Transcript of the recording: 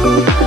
Thank you.